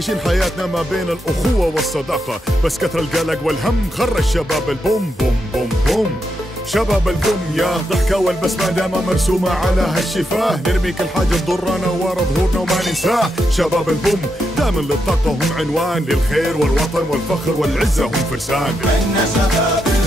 عايشين حياتنا ما بين الأخوة والصداقة. بس كثر القلق والهم خرج شباب البوم بوم بوم بوم. شباب البوم يا ضحكة والبسمة دايما مرسومة على هالشفاه. نرمي كل حاجة تضرنا ورا ظهورنا وما ننساه. شباب البوم دائما للطاقة هم عنوان للخير والوطن والفخر والعزة هم فرسان. إحنا شباب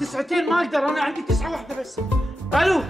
تسعتين ما أقدر أنا عندي تسعه واحدة بس ألو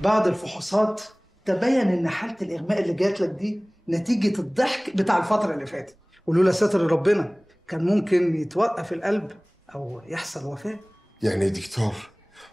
بعد الفحوصات تبين إن حالة الإغماء اللي جات لك دي نتيجة الضحك بتاع الفترة اللي فاتت. ولولا ستر ربنا كان ممكن يتوقف القلب أو يحصل وفاة. يعني يا دكتور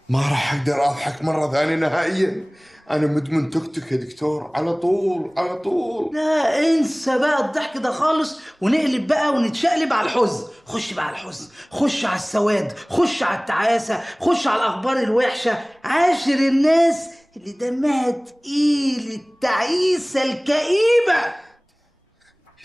ما راح أقدر أضحك مرة ثانية نهائيا. أنا مدمن توك توك يا دكتور على طول على طول. لا انسى بقى الضحك ده خالص ونقلب بقى ونتشقلب على الحزن. خش بقى على الحزن خش على السواد خش على التعاسة خش على الأخبار الوحشة. عاشر الناس اللي دمها تقيل التعيسة الكئيبة.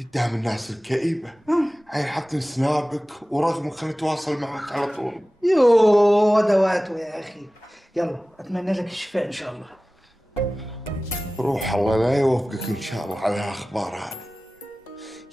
قدام الناس الكئيبة. هاي حط سنابك ورغم خليني اتواصل معك على طول. يوه دواته يا أخي. يلا أتمنى لك الشفاء إن شاء الله. روح الله لا يوفقك إن شاء الله على الأخبار هذه.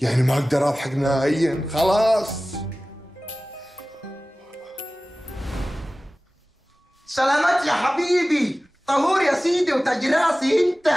يعني ما أقدر أضحك نهائيا خلاص. سلامات يا حبيبي. طهور يا سيدي وتاج راسي أنت.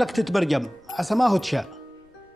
مالك تتبرجم. عسى ما هو تشاء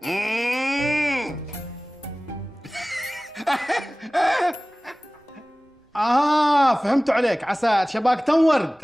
آه فهمت عليك. عسى شباك تنورد.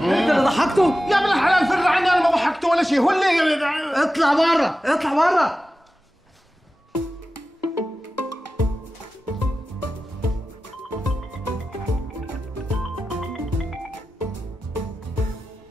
أنت اللي ضحكته؟ يا ابن الحلال فر عني أنا ما ضحكت ولا شيء. هو اللي اطلع برا اطلع برا.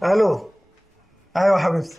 ألو؟ أيوه حبيبتي.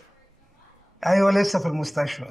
أيوه لسه في المستشفى.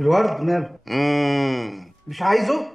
الورد ماله مش عايزه؟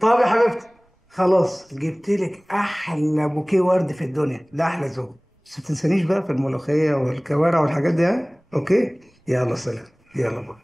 طب يا حبيبتي. خلاص جبت لك أحلى بوكيه ورد في الدنيا. ده أحلى ذوق. بس ما تنسانيش بقى في الملوخية والكوارع والحاجات دي ها؟ okay؟ يلا سلام. يلا bye.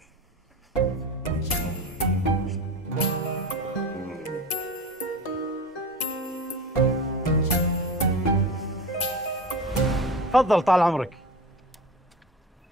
تفضل طال عمرك.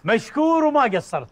مشكور وما قصرت.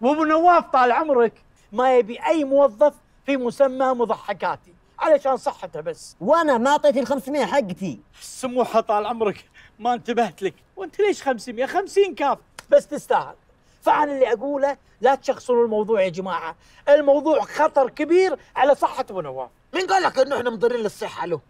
وابو نواف طال عمرك. ما يبي أي موظف في مسمى مضحكاتي. علشان صحته بس. وأنا ما أعطيت ال 500 حقتي. سموحة طال عمرك. ما انتبهت لك. وأنت ليش 500 50 كاف. بس تستاهل. فأنا اللي أقوله لا تشخصون الموضوع يا جماعة. الموضوع خطر كبير على صحة أبو نواف. مين قال لك إنه إحنا مضرين للصحة؟ له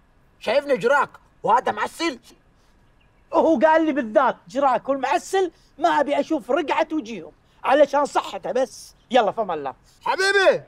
شايفني جراك. وهذا معسل. وهو قال لي بالذات جراك والمعسل ما أبي أشوف رقعة وجيههم علشان صحته بس. يلا فما الله. حبيبي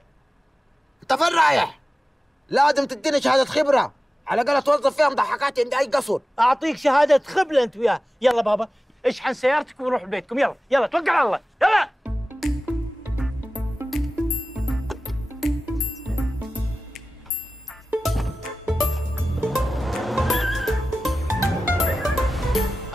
أنت فين رايح؟ لازم تديني شهادة خبرة. على الأقل اتوظف فيها مضحكاتي عند أي قصر. أعطيك شهادة خبله أنت وياه. يلا بابا اشحن سيارتك ونروح بيتكم يلا يلا توكل على الله. يلا!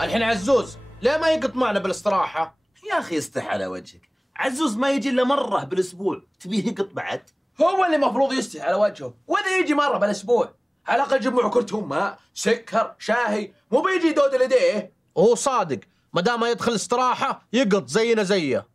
الحين عزوز ليه ما يقط معنا بالاستراحة. يا أخي استح على وجهك. عزوز ما يجي إلا مرة بالأسبوع. تبيه يقط بعد؟ هو اللي المفروض يستحي على وجهه. وإذا يجي مرة بالأسبوع. على الأقل جيب معه كرتون ماء سكر شاهي مو بيجي يدود يديه وهو صادق. ما دام يدخل استراحة يقط زينا زيه.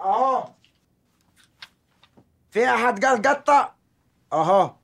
اهو في أحد قال قطة؟ اهو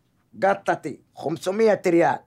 قطتي. 500 ريال.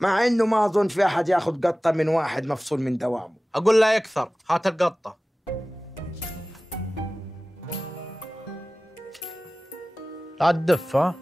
مع إنه ما أظن في أحد ياخذ قطة من واحد مفصول من دوامه. أقول لا يكثر هات القطة. لا تدف ها؟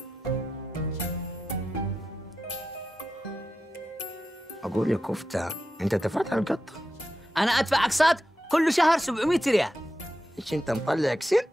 أقول يا كفتة أنت دفعت على القطة؟ أنا أدفع أقساط كل شهر 700 ريال. إيش أنت مطلع كسر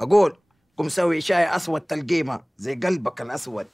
أقول قم سوي شاي أسود تلقيمة زي قلبك الأسود.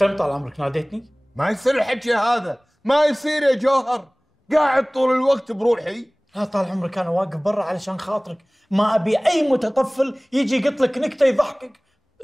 سم طال عمرك ناديتني؟ ما يصير الحكي هذا. ما يصير يا جوهر. قاعد طول الوقت بروحي. لا طال عمرك أنا واقف برا علشان خاطرك. ما أبي أي متطفل يجي يقط لك نكتة يضحكك.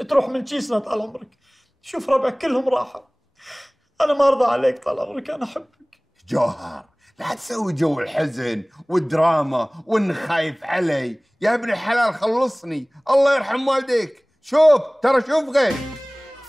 تروح من كيسنا طال عمرك. شوف ربعك كلهم راحوا. أنا ما أرضى عليك طال عمرك أنا أحبك. جوهر لا تسوي جو الحزن والدراما وانك خايف علي. يا ابن الحلال خلصني. الله يرحم والديك. شوف ترى شوف غيري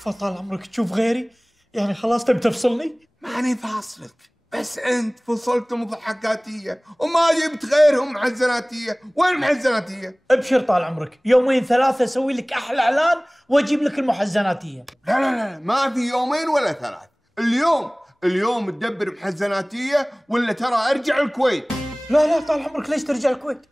فطال عمرك تشوف غيري؟ يعني خلاص تبي تفصلني؟ ماني فاصلك. بس انت فصلت مضحكاتيه وما جبت غيرهم محزناتيه وين المحزناتيه ابشر طال عمرك. يومين ثلاثة أسوي لك أحلى إعلان وأجيب لك المحزناتية. لا لا لا ما في يومين ولا ثلاث. اليوم اليوم تدبر محزناتيه ولا ترى أرجع الكويت؟ لا لا طال عمرك ليش ترجع الكويت؟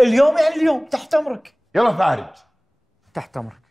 اليوم يعني اليوم تحت أمرك. يلا فارج. تحت أمرك.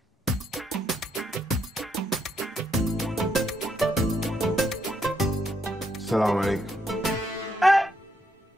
السلام عليكم.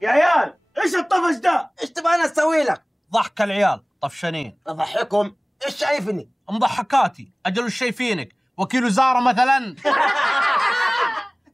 يا عيال إيش الطفش ده؟ إيش تبغى أنا أسوي لك؟ ضحك العيال طفشانين. أضحكهم؟ إيش شايفني؟ مضحكاتي أجل وش شايفينك؟ وكيل وزارة مثلا.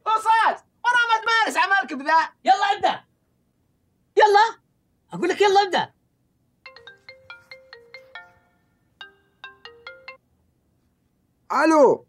وصلت ورا ما تمارس اعمالك بذا. يلا أبدأ. يلا أقول لك يلا أبدأ. ألو.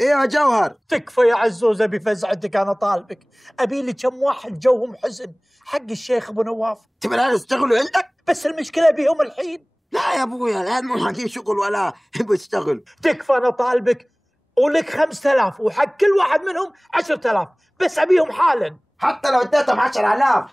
إيه يا جوهر؟ تكفى يا عزوز أبي فزعتك أنا طالبك. أبي لي كم واحد جوهم حزن. حق الشيخ أبو نواف. تبي العيال يشتغلوا عندك؟ بس المشكلة بيهم الحين. لا يا أبويا العيال مو حقين شغل ولا يبوا يشتغلوا. تكفى أنا طالبك. ولك 5000 وحق كل واحد منهم 10000 بس أبيهم حالا. حتى لو اديتهم 10000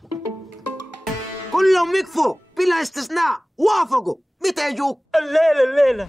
كلهم يكفوا بلا استثناء. وافقوا. متى يجوك؟ الليلة الليلة.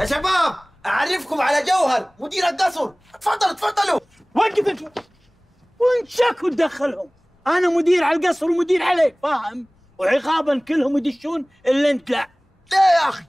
يا شباب! أعرفكم على جوهر مدير القصر. تفضلوا تفضلوا. وقف أنت؟ وين شك وتدخلهم أنا مدير على القصر ومدير عليك فاهم؟ وعقابا كلهم يدشون إلا أنت. لا. ليه يا أخي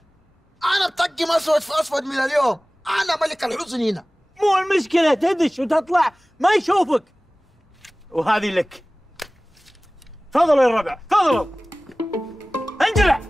أنا بطقم أسود في أسود من اليوم. أنا ملك الحزن هنا. مو المشكلة تدش وتطلع ما يشوفك. وهذه لك. تفضلوا يا الربع تفضلوا انجلع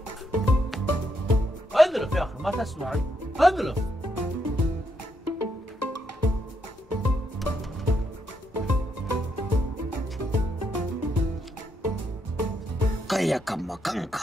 اذلف يا أخي ما تسمعي. اذلف قيا كم كنكا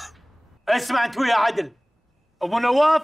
اسمع انت ويا عدل. أبو نواف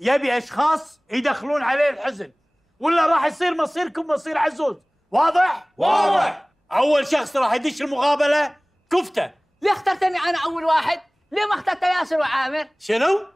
يبي أشخاص يدخلون عليه الحزن. ولا راح يصير مصيركم مصير عزوز. واضح؟ واضح. أول شخص راح يدش المقابلة كفتة. ليه اخترتني أنا أول واحد؟ ليه ما اخترت ياسر وعامر؟ شنو؟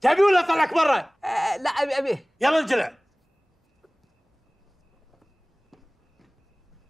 تبي ولا طلعك برا؟ آه لا أبي أبي. يلا انجلع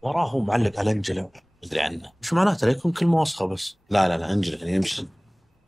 وراه معلق على انجلة مدري عنه. مش معناته؟ لا يكون كلمة وسخة بس. لا لا لا انجلة يعني يمشي.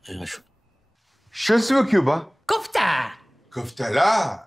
أيوه شو؟ شو اسمك يبا؟ كفتة. كفتة لا.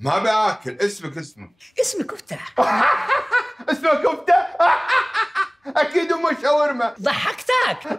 ما بآكل. اسمك اسمك. اسمي كفتة. اسمك كفتة؟ أكيد ام شاورما. ضحكتك.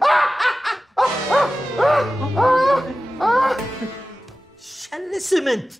شل سمنت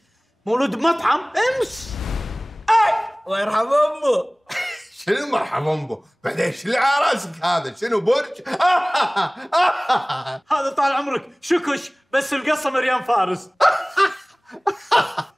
مولود بمطعم امس. أي. الله يرحم أمه؟ شنو مرحبا بو بعدين اللي على راسك هذا؟ شنو برج؟ هذا طال عمرك شكش بس القصة مريم فارس.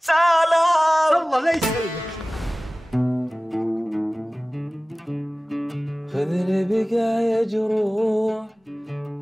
سلام! الله لا يسلمك. خذني بقايا جروح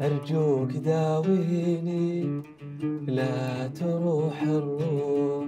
أرجوك داويني لا تروح الروح.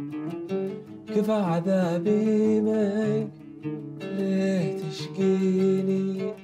كفى عذابي منك ليه تشقيني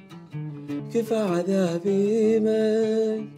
كفى عذابي منك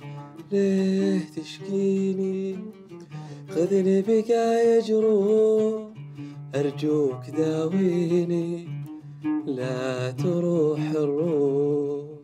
ليه تشقيني خذني بقايا جروح أرجوك داويني لا تروح الروح.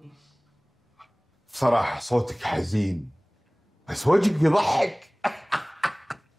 صراحة صوتك حزين بس وجهك يضحك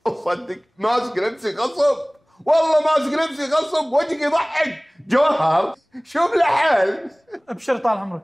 صدق ماسك نفسي غصب والله ماسك نفسي غصب وجهك يضحك. جوهر شوف له حل ابشر طال عمرك.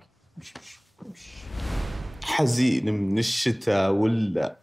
حزين من الشتاء ولا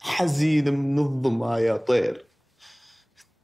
حزين من الظما يا طير؟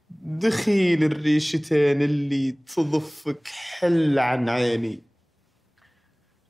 دخيل الريشتين اللي تضفك حل عن عيني.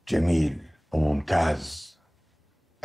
جميل وممتاز.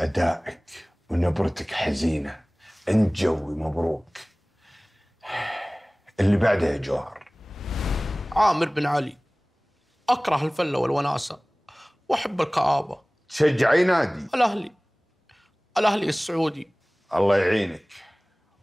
أدائك ونبرتك حزينة. أنت جوي مبروك. اللي بعده يا جوهر. عامر بن علي. أكره الفلة والوناسة. وأحب الكآبة. تشجعي نادي. الأهلي. الأهلي السعودي. الله يعينك.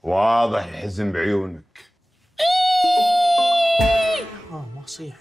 واضح الحزن بعيونك. آه ما صيح.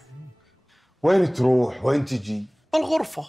وين تروح؟ وين تجي؟ الغرفه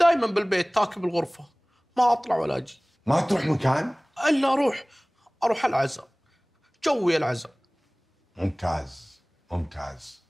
دائما بالبيت تاكل بالغرفة. ما أطلع ولا أجي. ما تروح مكان؟ إلا أروح. أروح العزاء. جوي العزاء. ممتاز. ممتاز.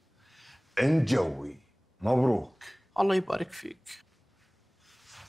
انت جوي مبروك. الله يبارك فيك.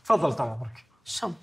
تفضل طال عمرك. سم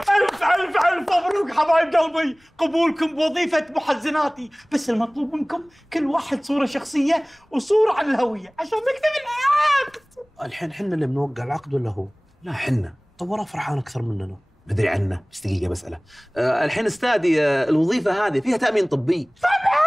ألف ألف ألف مبروك حبايب قلبي. قبولكم بوظيفة محزناتي. بس المطلوب منكم كل واحد صورة شخصية وصورة عن الهوية عشان نكتب العقد. الحين حنا اللي بنوقع العقد ولا هو؟ لا حنا. طب وراه فرحان أكثر مننا. مدري عنه. بس دقيقة بسأله. أه الحين استاذي آه، الوظيفة هذه فيها تأمين طبي. طبعا! تأمين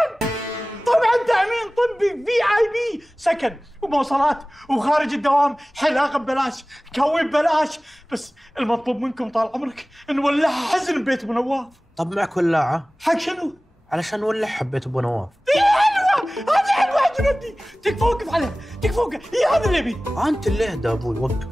في اي بي سكن ومواصلات. وخارج الدوام. حلاقة ببلاش. كوي ببلاش. بس المطلوب منكم طال عمرك نولعها حزن ببيت أبو نواف. طب معك ولاعه؟ حق شنو؟ علشان نولع حبيت أبو نواف. إيه حلوة. هذه حلوة عجبتني تكفى وقف عليها. تكفى وقف. هي هذا اللي ابي أنت اللي اهدى أبوي وقف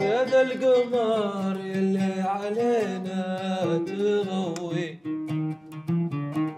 يا ذا القمر اللي علينا تغوي.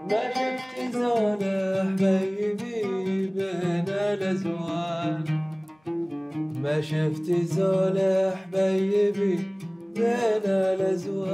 ما شفت زول حبيبي بين الازواج ما شفت زول حبيبي بين الازواج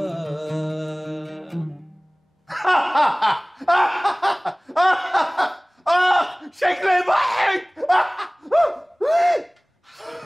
آه شكله يضحك.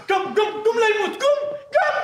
قم قم قم لا يموت قم قم.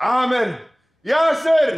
عامر ياسر.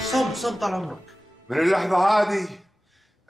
سم سم طال عمرك. من اللحظة هذه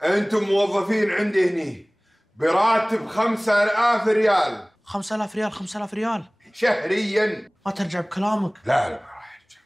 أنتم موظفين عندي هني. براتب خمسة آلاف ريال. 5000 ريال 5000 ريال؟ شهريا. ما ترجع بكلامك. لا لا ما راح أرجع.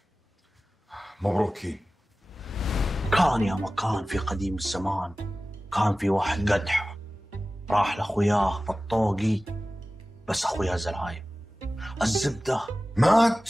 مبروكين. كان يا مكان في قديم الزمان. كان في واحد قدح. راح لأخوياه الطوقي. بس اخوياه زلايم الزبدة. مات؟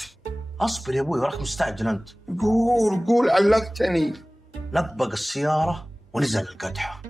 اصبر يا أبوي وراك مستعجل أنت. قول قول علقتني. لبق السيارة ونزل القدحة.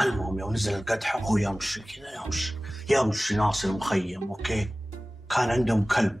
المهم يوم نزل القدحة وهو يمشي كذا يمشي يمشي ناصر المخيم أوكي؟ كان عندهم كلب.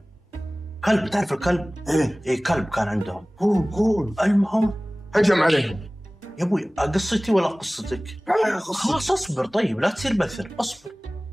كلب تعرف الكلب؟ إيه إيه كلب كان عندهم. قول قول المهم هجم عليهم. يا أبوي قصتي ولا قصتك؟ خلاص أصبر طيب لا تصير بثر أصبر.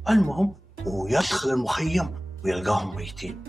المهم ويدخل المخيم ويلقاهم ميتين.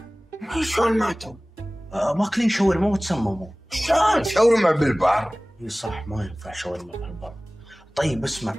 شلون ماتوا؟ آه ماكلين شاورما وتسمموا. شلون؟ شاورما بالبحر. اي صح ما ينفع شاورما في البر. طيب اسمع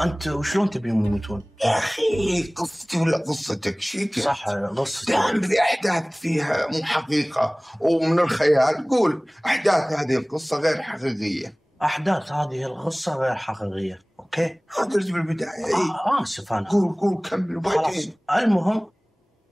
أنت وشلون تبيهم يموتون؟ يا أخي قصتي ولا قصتك؟ شيك صح قصتي. دائما في أحداث فيها مو حقيقة ومن الخيال قول أحداث هذه القصة غير حقيقية. أحداث هذه القصة غير حقيقية okay؟ ما قلت بالبداية إي. آه اسف أنا قول قول كمل خلاص. وبعدين المهم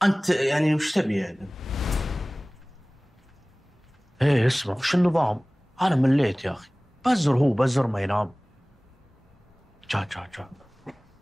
أنت يعني وش تبي يعني؟ إيه اسمع وش النظام؟ أنا مليت يا أخي. بزر هو بزر ما ينام. جا جا جا.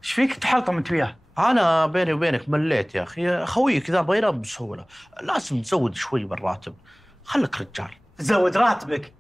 إيش فيك؟ تحلطم أنت وياه؟ أنا بيني وبينك مليت يا أخي. خويك ذا بغى ينام بسهولة. لازم تزود شوي بالراتب خليك رجال. زود راتبك.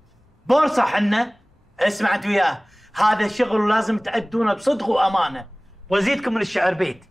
بورصة حنا. اسمع أنت وياه. هذا شغل لازم تأدونه بصدق وأمانة. وأزيدكم من الشعر بيت.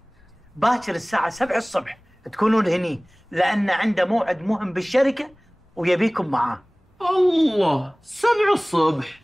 باكر الساعة 7 الصبح تكونون هني لأن عنده موعد مهم بالشركة ويبيكم معاه. الله سبع الصبح.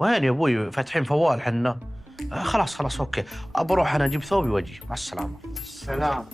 وين يا أبوي فاتحين فوال حنا. آه خلاص خلاص okay. بروح أنا أجيب ثوبي وأجي. مع السلامة. سلام.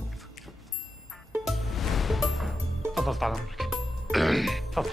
تفضل طال عمرك. تفضل.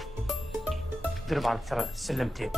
دير بالك ترى سلمتين.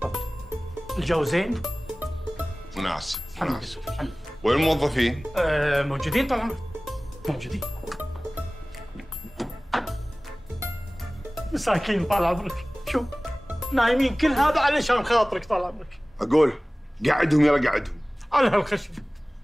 تفضل. الجو زين؟ مناسب مناسب وين الموظفين؟ آه، موجودين طال عمرك. موجودين. مساكين طال عمرك. شوف نايمين كل هذا علشان خاطرك طال عمرك. أقول قعدهم يلا قعدهم. على هالخشب.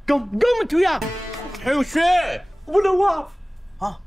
قم قم انت وياه حوشي أبو نواف. ها؟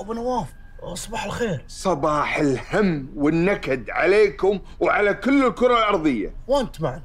أبو نواف صباح الخير. صباح الهم والنكد عليكم وعلى كل الكرة الأرضية. وأنت معنا.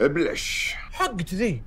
ابلش. حقت ذي.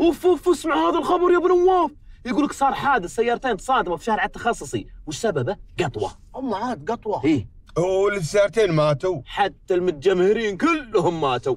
أوف أوف اسمع هذا الخبر يا أبو نواف. يقول لك صار حادث سيارتين تصادموا في شارع التخصصي. وش سببه؟ قطوة. هم عاد قطوة. إيه. والسيارتين ماتوا. حتى المتجمهرين كلهم ماتوا.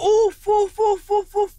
أوف أوف أوف أوف أوف.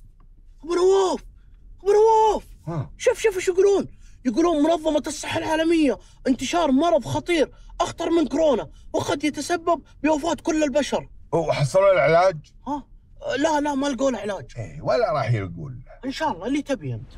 أبو نواف أبو نواف ها. شوف شوف إيش يقولون. يقولون منظمة الصحة العالمية انتشار مرض خطير أخطر من كورونا وقد يتسبب بوفاة كل البشر. وحصلوا العلاج؟ ها؟ لا لا ما لقوا له علاج. إيه ولا راح يلقون إن شاء الله اللي تبي أنت.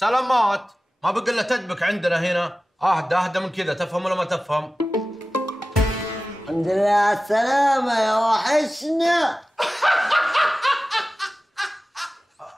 سلامات. ما بقى إلا تدبك عندنا هنا. أهدى أهدى من كذا. تفهم ولا ما تفهم؟ الحمد لله على السلامة يا وحشنا.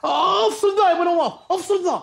أفصل ذا يا ابو نواف أفصل ذا.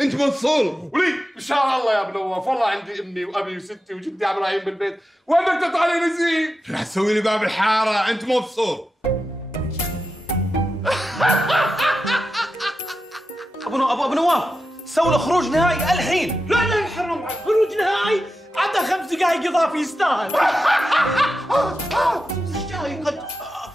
أنت منصور. ولي إن شاء الله يا ابن نواف والله عندي أمي وأبي وستي وجدي عبد الرحيم بالبيت وينك تطلع لي نزيل راح تسوي لي باب الحارة. أنت مبسوط ابو نواف أبو نواف سوي له خروج نهائي الحين. لا لا حرام عليك خروج نهائي. عطى خمس دقائق إضافي يستاهل.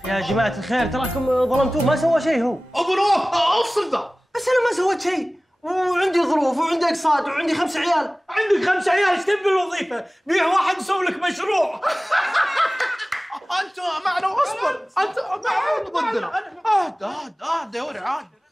يا جماعة الخير تراكم ظلمتوه ما سوى شيء هو. أبو نواف أفصل ذا بس أنا ما سويت شيء. وعندي ظروف وعندي أقساط وعندي خمس عيال. عندك خمس عيال إيش تبي الوظيفة؟ بيع واحد نسوي لك مشروع. انت معنا واصبر انت معنا ضدنا. اهدى اهدى اهدى يا ولد عاد.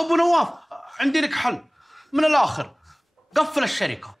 أبو نواف عندي لك حل. من الآخر قفل الشركة.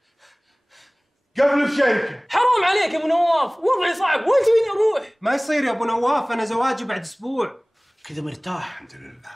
قبل الشركة. حرام عليك يا أبو نواف وضعي صعب وين تبيني أروح؟ ما يصير يا أبو نواف أنا زواجي بعد أسبوع. كذا مرتاح. الحمد لله.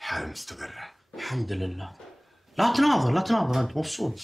حالة مستقرة. الحمد لله. لا تناظر لا تناظر أنت مبسوط.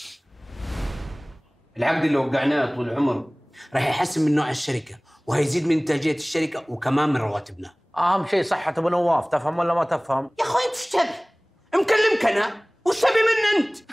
العقد اللي وقعناه طول العمر راح يحسن من نوع الشركة وهيزيد من إنتاجية الشركة وكمان من رواتبنا. أهم شيء صحة أبو نواف تفهم ولا ما تفهم؟ يا أخوي إنت إيش تبي؟ مكلمك أنا؟ وش تبي مني أنت؟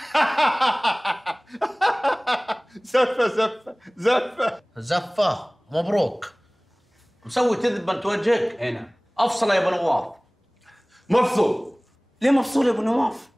زفة زفة زفة. زفة مبروك. مسوي تذبه انت وجهك. هنا. أفصل يا أبو نواف. مبسوط ليه مفصول يا أبو نواف؟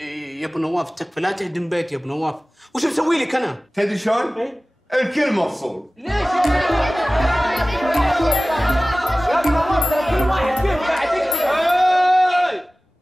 يا أبو نواف تكفى لا تهدم بيتي يا أبو نواف. وش مسوي لك أنا؟ تدري شلون؟ الكل مبسوط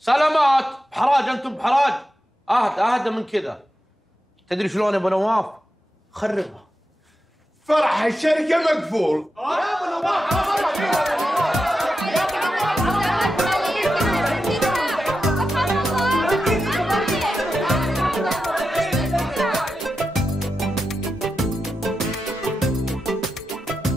سلامات. بحراج أنتم بحراج. اهدى اهدى من كذا. تدري شلون يا أبو نواف؟ خربها. فرح الشركة مقفول. يا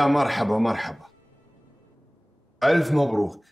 مرحبا مرحبا. ألف مبروك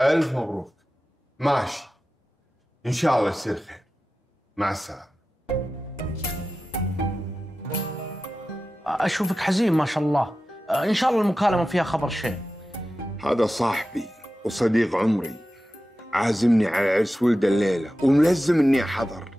ألف مبروك. ماشي. إن شاء الله يصير خير. مع السلامة. أشوفك حزين ما شاء الله. إن شاء الله المكالمة فيها خبر شيء. هذا صاحبي وصديق عمري. عازمني على عرس ولده الليلة وملزم إني أحضر.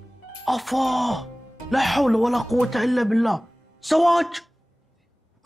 أفا! لا حول ولا قوة إلا بالله. زواج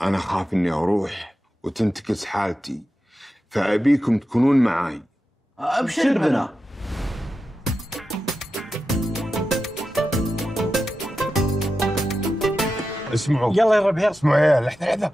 أنا أخاف إني أروح وتنتكس حالتي فأبيكم تكونون معاي. أبشر بنا. اسمعوا. يلا يا ربيع اسمعوا يا عيال لحظة لحظة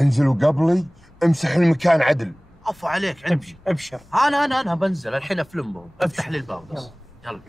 انزلوا قبلي امسح المكان عدل. عفو عليك عندي. أبشر أبشر. أنا أنا أنا بنزل الحين افلمهم افتح لي الباب بس. يلا.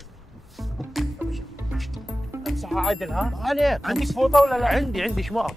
امسحها عدل ها؟ عليك. عندك فوطة ولا لا؟ عندي عندي شماغ.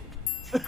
سلامات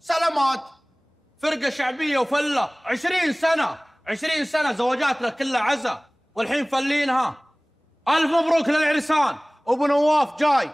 سلامات. فرقة شعبية وفلة عشرين سنة عشرين سنة زواجاتنا كلها عزا. والحين فلينها ألف مبروك للعرسان. أبو نواف جاي.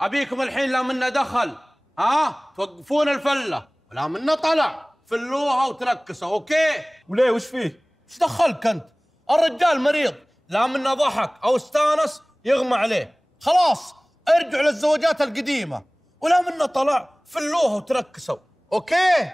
أبيكم الحين لا منا دخل. ها؟ توقفون الفلة. ولا منا طلع. فلوها وتركسوا أوكي؟ وليه؟ وش فيه؟ إيش دخلك أنت؟ الرجال مريض. لا منا ضحك أو استانس يغمى عليه. خلاص ارجعوا للزواجات القديمة. ولا منا طلع. فلوها وتركسوا okay؟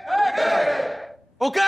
okay؟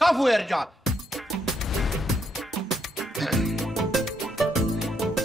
كفو يا رجال.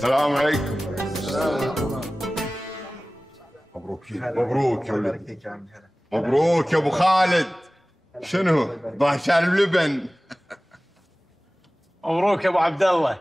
السلام عليكم. مبروك. مبروك يا ولد. مبروك يا ابو خالد. شنو؟ ظاهر شارب لبن مبروك يا ابو عبد الله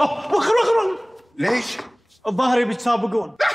وخر وخر ليش؟ الظاهر بيتسابقون دق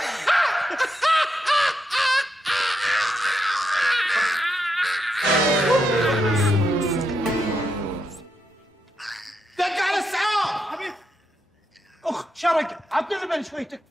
شرق عطني لبن شويتك.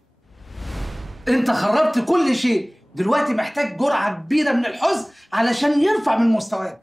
انت خربت كل شيء. دلوقتي محتاج جرعة كبيرة من الحزن علشان يرفع من مستواك.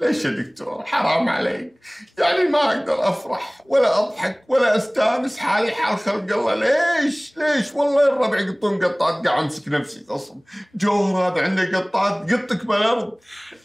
ليش يا دكتور؟ حرام عليك. يعني ما أقدر أفرح ولا أضحك ولا أستانس حالي حال خلق الله. ليش؟ ليش؟ والله الربع يقطون قطات قاعد أمسك نفسي غصب جوهر هذا عنده قطات قطك بالأرض.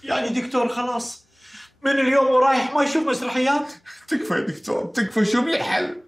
يعني دكتور خلاص من اليوم ورايح ما يشوف مسرحيات؟ تكفى يا دكتور تكفى. شوف لي حل.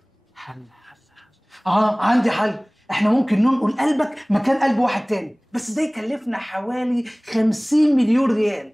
آه عندي حل. إحنا ممكن ننقل قلبك مكان قلب واحد تاني. بس ده يكلفنا حوالي 50 مليون ريال.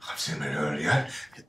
50 مليون ريال؟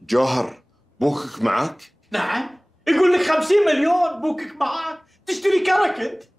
جوهر بوكك معاك؟ نعم. يقول لك 50 مليون بوكك معاك. تشتري كركت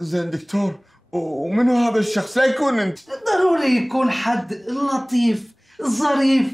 زين دكتور ومنو هذا الشخص؟ لا يكون أنت. ضروري يكون حد لطيف ظريف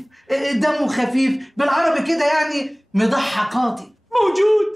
دمه خفيف بالعربي كده يعني مضحكاتي. موجود.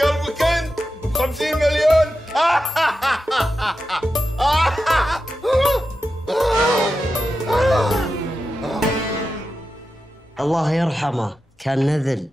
قلبك انت 50 مليون. الله يرحمه. كان نذل.